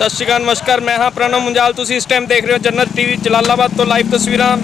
ਸਤਿ ਸ਼੍ਰੀ ਅਕਾਲ, ਨਮਸਕਾਰ। ਮੈਂ ਹਾਂ ਪ੍ਰਣਵ ਮੁੰਜਾਲ। ਤੁਸੀਂ ਇਸ ਟਾਈਮ ਦੇਖ ਰਹੇ ਹੋ ਜੰਨਤ ਟੀਵੀ ਜਲਾਲਾਬਾਦ ਤੋਂ ਲਾਈਵ ਤਸਵੀਰਾਂ,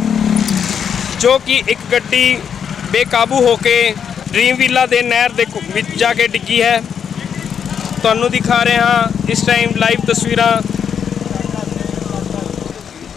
ਜੋ ਕਿ ਇੱਕ ਗੱਡੀ ਬੇਕਾਬੂ ਹੋ ਕੇ ਡ੍ਰੀਮ ਵੀਲਾ ਦੇ ਨਹਿਰ ਦੇ ਵਿੱਚ ਜਾ ਕੇ ਡਿੱਗੀ ਹੈ। ਤੁਹਾਨੂੰ ਦਿਖਾ ਰਹੇ ਹਾਂ ਇਸ ਟਾਈਮ ਲਾਈਵ ਤਸਵੀਰਾਂ।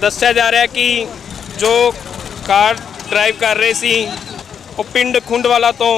ਦੱਸਿਆ ਜਾ ਰਿਹਾ ਕਿ ਜੋ ਕਾਰ ਡਰਾਈਵ ਕਰ ਰਹੇ ਸੀ, ਉਹ ਪਿੰਡ ਖੁੰਡਵਾਲਾ ਤੋਂ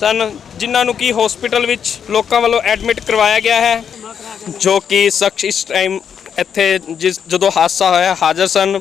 ਸਨ, ਜਿਨ੍ਹਾਂ ਨੂੰ ਕਿ ਹਸਪੀਟਲ ਵਿੱਚ ਲੋਕਾਂ ਵੱਲੋਂ ਐਡਮਿਟ ਕਰਵਾਇਆ ਗਿਆ ਹੈ। ਜੋ ਕਿ ਸ਼ਖਸ ਇਸ ਟਾਈਮ ਇੱਥੇ ਜਿਸ ਜਦੋਂ ਹਾਦਸਾ ਹੋਇਆ, ਹਾਜ਼ਰ ਸਨ।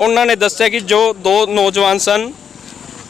ਉਹਨਾਂ ਨੇ ਦੱਸਿਆ ਕਿ ਜੋ ਦੋ ਨੌਜਵਾਨ ਸਨ,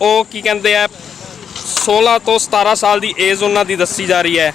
ਉਹ ਕੀ ਕਹਿੰਦੇ ਆ 16 ਤੋਂ 17 ਸਾਲ ਦੀ ਏਜ ਉਹਨਾਂ ਦੀ ਦੱਸੀ ਜਾ ਰਹੀ ਹੈ।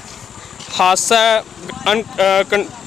ਹਾਦਸਾ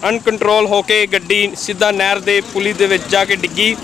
ਅਨਕੰਟਰੋਲ ਹੋ ਕੇ ਗੱਡੀ ਸਿੱਧਾ ਨਹਿਰ ਦੇ ਪੁਲੀ ਦੇ ਵਿੱਚ ਜਾ ਕੇ ਡਿੱਗੀ।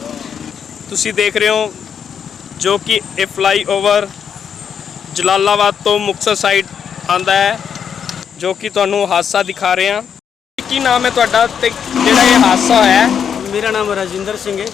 ਤੁਸੀਂ ਦੇਖ ਰਹੇ ਹੋ ਜੋ ਕਿ ਇਹ ਫਲਾਈਓਵਰ ਜਲਾਲਾਬਾਦ ਤੋਂ ਮੁਕਤਸਰ ਸਾਈਡ ਆਂਦਾ ਹੈ, ਜੋ ਕਿ ਤੁਹਾਨੂੰ ਹਾਦਸਾ ਦਿਖਾ ਰਹੇ। ਹਾਂ ਕੀ ਨਾਮ ਹੈ ਤੁਹਾਡਾ ਤੇ ਜਿਹੜਾ ਇਹ ਹਾਦਸਾ ਹੋਇਆ? ਹੈ? ਮੇਰਾ ਨਾਮ ਰਾਜਿੰਦਰ ਸਿੰਘ ਹੈ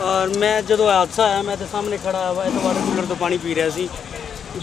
ਔਰ ਮੈਂ ਜਦੋਂ ਹਾਦਸਾ ਆਇਆ ਮੈਂ ਤੇ ਸਾਹਮਣੇ ਖੜਾ ਹੋਇਆ ਤਾਂ ਵਾਟਰ ਕੂਲਰ ਤੋਂ ਪਾਣੀ ਪੀ ਰਿਹਾ ਸੀ।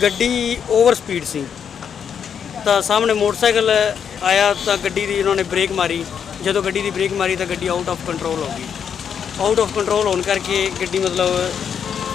ਗੱਡੀ ਓਵਰ ਸਪੀਡ ਸੀ। ਤਾਂ ਸਾਹਮਣੇ ਮੋਟਰਸਾਈਕਲ ਆਇਆ ਤਾਂ ਗੱਡੀ ਦੀ ਉਹਨਾਂ ਨੇ ਬ੍ਰੇਕ ਮਾਰੀ। ਜਦੋਂ ਗੱਡੀ ਦੀ ਬ੍ਰੇਕ ਮਾਰੀ ਤਾਂ ਗੱਡੀ ਆਊਟ ਆਫ ਕੰਟਰੋਲ ਹੋ ਗਈ। ਆਊਟ ਆਫ ਕੰਟਰੋਲ ਹੋਣ ਕਰਕੇ ਗੱਡੀ ਮਤਲਬ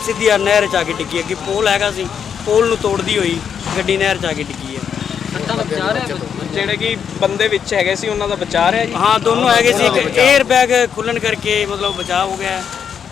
ਸਿੱਧੀ ਆ ਨਹਿਰ 'ਚ ਆ ਕੇ ਡਿੱਗੀ। ਅੱਗੇ ਪੋਲ ਹੈਗਾ ਸੀ, ਪੋਲ ਨੂੰ ਤੋੜਦੀ ਹੋਈ ਗੱਡੀ ਨਹਿਰ 'ਚ ਆ ਕੇ ਡਿੱਗੀ ਹੈ। ਜਿਹੜੇ ਕਿ ਬੰਦੇ ਵਿੱਚ ਹੈਗੇ ਸੀ ਉਹਨਾਂ ਦਾ ਬਚਾ ਰਿਹਾ ਜੀ? ਹਾਂ ਦੋਨੋਂ ਹੈਗੇ ਸੀ। ਇੱਕ 에ਅਰ ਬੈਗ ਖੁੱਲਣ ਕਰਕੇ ਮਤਲਬ ਬਚਾਅ ਹੋ ਗਿਆ।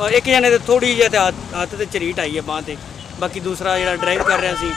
ਔਰ ਇੱਕ ਜਣੇ ਤੇ ਥੋੜੀ ਜਿਹੀ ਤੇ ਹੱਥ ਤੇ ਝਰੀਟ ਆਈ ਹੈ ਬਾਂਹ ਤੇ। ਬਾਕੀ ਦੂਸਰਾ ਜਿਹੜਾ ਡਰਾਈਵ ਕਰ ਰਿਹਾ ਸੀ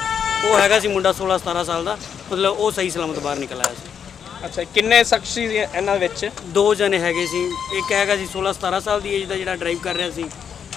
ਉਹ ਹੈਗਾ ਸੀ ਮੁੰਡਾ 16 17 ਸਾਲ ਦਾ। ਮਤਲਬ ਉਹ ਸਹੀ ਸਲਾਮਤ ਬਾਹਰ ਨਿਕਲ ਆਇਆ ਸੀ। ਅੱਛਾ ਕਿੰਨੇ ਸ਼ਖਸ ਇਹਨਾਂ ਵਿੱਚ? ਦੋ ਜਣੇ ਹੈਗੇ ਸੀ। ਇੱਕ ਹੈਗਾ ਸੀ 16 17 ਸਾਲ ਦੀ ਏਜ ਦਾ ਜਿਹੜਾ ਡਰਾਈਵ ਕਰ ਰਿਹਾ ਸੀ।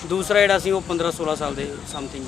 ਦੂਸਰਾ ਜਿਹੜਾ ਸੀ ਉਹ 15 16 ਸਾਲ ਦੇ ਸਮਥਿੰਗ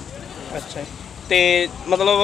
ਅੱਛਾ। ਤੇ ਮਤਲਬ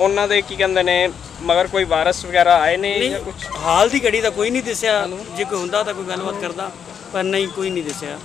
ਉਹਨਾਂ ਦੇ ਕੀ ਕਹਿੰਦੇ ਨੇ ਮਗਰ ਕੋਈ ਵਾਰਸ ਵਗੈਰਾ ਆਏ ਨੇ ਜਾਂ ਕੁਝ ਹਾਲ ਦੀ ਘੜੀ ਤਾਂ ਕੋਈ ਨਹੀਂ ਦਿਸਿਆ। ਜੇ ਕੋਈ ਹੁੰਦਾ ਤਾਂ ਕੋਈ ਗੱਲਬਾਤ ਕਰਦਾ ਪਰ ਨਹੀਂ ਕੋਈ ਨਹੀਂ ਦਿਸਿਆ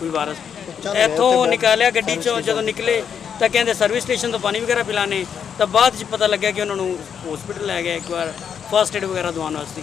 ਕੋਈ ਵਾਰਸ। ਇੱਥੋਂ ਨਿਕਾਲਿਆ ਗੱਡੀ ਚੋਂ ਜਦੋਂ ਨਿਕਲੇ ਤਾਂ ਕਹਿੰਦੇ ਸਰਵਿਸ ਸਟੇਸ਼ਨ ਤੋਂ ਪਾਣੀ ਵਗੈਰਾ ਪਿਲਾਣੇ ਤਾਂ ਬਾਅਦ ਚ ਪਤਾ ਲੱਗਿਆ ਕਿ ਉਹਨਾਂ ਨੂੰ ਹਸਪੀਟਲ ਲੈ ਗਏ ਇੱਕ ਵਾਰ ਫਸਟ ਏਡ ਵਗੈਰਾ ਦਵਾਉਣ ਵਾਸਤੇ।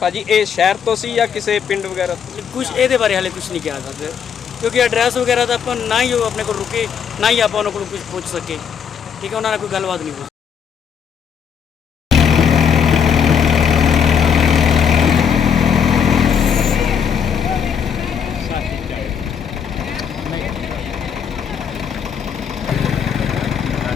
ਭਾਜੀ ਇਹ ਸ਼ਹਿਰ ਤੋਂ ਸੀ ਜਾਂ ਕਿਸੇ ਪਿੰਡ ਵਗੈਰਾ ਤੋਂ? ਕੁਝ ਇਹਦੇ ਬਾਰੇ ਹਾਲੇ ਕੁਝ ਨਹੀਂ ਕਿਹਾ ਸਕਦੇ ਕਿਉਂਕਿ ਐਡਰੈਸ ਵਗੈਰਾ ਤਾਂ ਆਪਾਂ ਨਾ ਹੀ ਉਹ ਆਪਣੇ ਕੋਲ ਰੁਕੇ ਨਾ ਹੀ ਆਪਾਂ ਉਹਨਾਂ ਕੋਲ ਕੁਝ ਪੁੱਛ ਸਕੇ। ਠੀਕ ਹੈ ਉਹਨਾਂ ਨਾਲ ਕੋਈ ਗੱਲਬਾਤ ਨਹੀਂ ਹੋ